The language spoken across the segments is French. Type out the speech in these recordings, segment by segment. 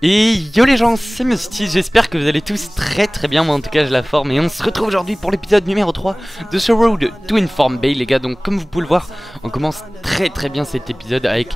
Et yo les gens, c'est Musty, j'espère que vous allez tous très très bien, moi en tout cas j'ai la forme Et on se retrouve aujourd'hui pour l'épisode numéro 3 de ce Road to Inform Bay les gars Donc comme vous pouvez le voir, on commence très très bien cet épisode avec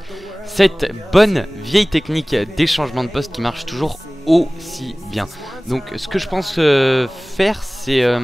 cette bonne vieille technique des changements de poste qui marche toujours aussi bien Donc ce que je pense euh, faire c'est euh,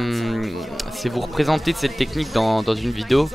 vous représenter cette technique dans, dans une vidéo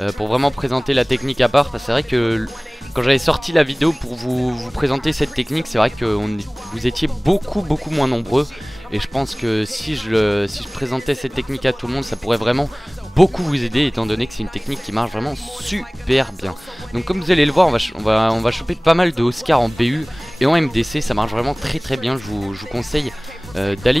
euh, pour vraiment présenter la technique à part. C'est vrai que quand j'avais sorti la vidéo pour vous, présenter cette technique, c'est vrai que vous étiez beaucoup beaucoup moins nombreux. Et je pense que si je, si je présentais cette technique à tout le monde, ça pourrait vraiment beaucoup vous aider étant donné que c'est une technique qui marche vraiment super bien. Donc comme vous allez le voir, on va, choper pas mal de Oscar en BU et en MDC, ça marche vraiment très très bien. Je vous, conseille euh, d'aller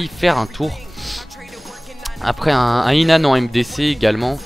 y faire un tour. Après un, un Inan en MDC également.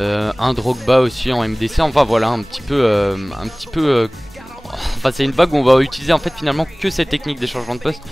Euh, un Drogba aussi en MDC. Enfin voilà, un petit peu, euh, un petit peu. Euh, enfin c'est une vague où on va utiliser en fait finalement que cette technique des changements de poste.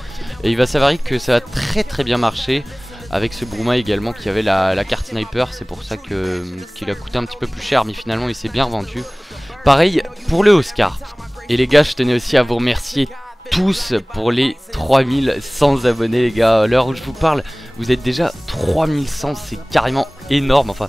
Et il va s'avérer que ça a très très bien marché avec ce Bruma également qui avait la, carte sniper. C'est pour ça qu'il a coûté un petit peu plus cher, mais finalement il s'est bien revendu. Pareil pour le Oscar. Et les gars, je tenais aussi à vous remercier tous pour les 3100 abonnés les gars. L'heure où je vous parle, vous êtes déjà 3100, c'est carrément énorme. Enfin,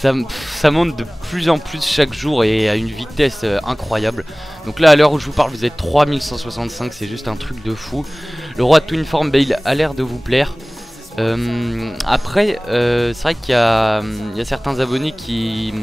ça, monte de plus en plus chaque jour et à une vitesse euh, incroyable. Donc là à l'heure où je vous parle vous êtes 3165 c'est juste un truc de fou. Le roi Twin Form Bale a l'air de vous plaire. Euh, après euh, c'est vrai qu'il y, a certains abonnés qui,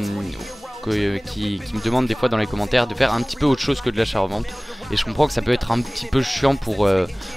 qui, me demandent des fois dans les commentaires de faire un petit peu autre chose que de l'achat-revente. Et je comprends que ça peut être un petit peu chiant pour,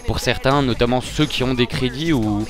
pour certains, notamment ceux qui ont des crédits ou,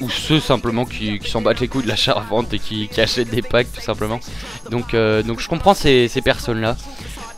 ou ceux simplement qui, s'en battent les couilles de la vente et qui, achètent des packs tout simplement. Donc, euh, donc je comprends ces, personnes là.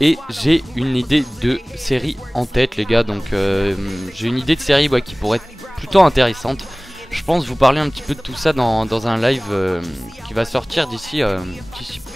Et j'ai une idée de série en tête les gars. Donc euh, j'ai une idée de série qui pourrait être plutôt intéressante. Je pense vous parler un petit peu de tout ça dans, un live euh, qui va sortir d'ici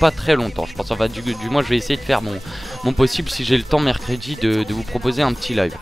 pas très longtemps. Je pense enfin du, du moins je vais essayer de faire mon, mon possible si j'ai le temps mercredi de vous proposer un petit live.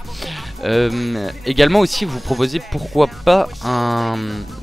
Euh, également aussi vous proposez pourquoi pas un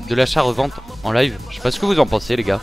de l'achat-revente en live. Je sais pas ce que vous en pensez les gars.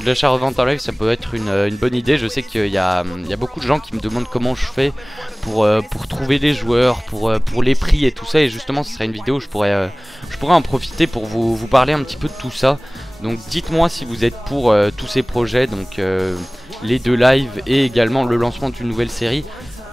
De l'achat-revente en live ça peut être une, bonne idée. Je sais qu'il y, a, beaucoup de gens qui me demandent comment je fais pour, euh, trouver des joueurs, pour, euh, pour les prix et tout ça. Et justement ce serait une vidéo où je pourrais, je pourrais en profiter pour vous, vous parler un petit peu de tout ça. Donc dites-moi si vous êtes pour tous ces projets, donc les deux lives et également le lancement d'une nouvelle série.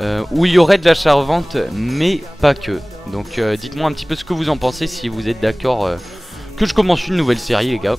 Euh, où il y aurait de l'achat-revente, mais pas que. Donc euh, dites-moi un petit peu ce que vous en pensez, si vous êtes d'accord euh, que je commence une nouvelle série les gars.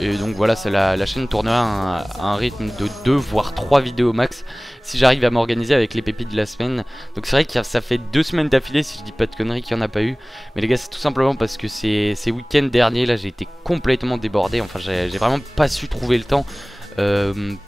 Et donc voilà, la, chaîne tournera à un, rythme de 2 voire 3 vidéos max si j'arrive à m'organiser avec les pépites de la semaine. Donc c'est vrai que ça fait 2 semaines d'affilée si je dis pas de conneries qu'il n'y en a pas eu. Mais les gars c'est tout simplement parce que ces week-ends derniers là j'ai été complètement débordé. Enfin j'ai vraiment pas su trouver le temps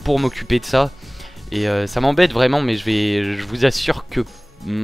pour m'occuper de ça. Et euh, ça m'embête vraiment, mais je, vous assure que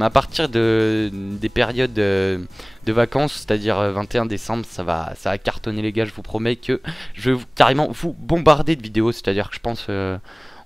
à partir de, des périodes euh, de vacances, c'est-à-dire 21 euh, décembre, ça va, ça va cartonner les gars, je vous promets que je vais carrément vous bombarder de vidéos, c'est-à-dire que je pense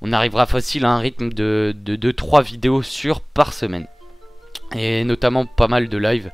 on arrivera facile à un rythme de 2-3 vidéos sur par semaine. Et notamment pas mal de live.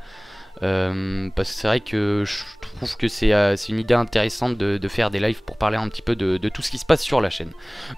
Euh, parce que c'est vrai que je trouve que c'est euh, une idée intéressante de, faire des lives pour parler un petit peu de, tout ce qui se passe sur la chaîne.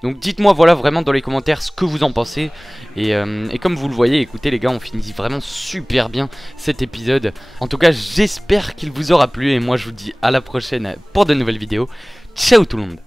Donc dites-moi voilà vraiment dans les commentaires ce que vous en pensez. Et, euh, et, comme vous le voyez, écoutez les gars, on finit vraiment super bien cet épisode. En tout cas, j'espère qu'il vous aura plu et moi je vous dis à la prochaine pour de nouvelles vidéos. Ciao tout le monde